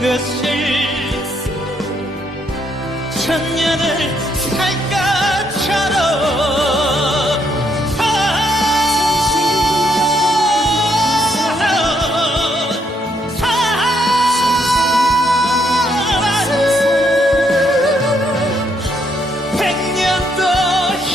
것을 천년을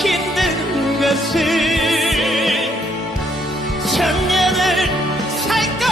힘든 것을 천년을 살것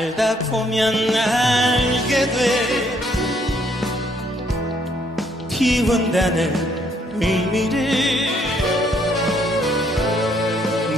살다 보면 알게 돼. 비운다는 의미를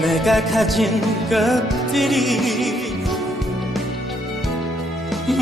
내가 가진 것들이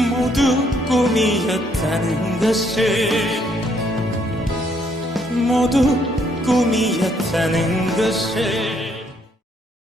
모두 꿈이었다는 것을 모두 꿈이었다는 것을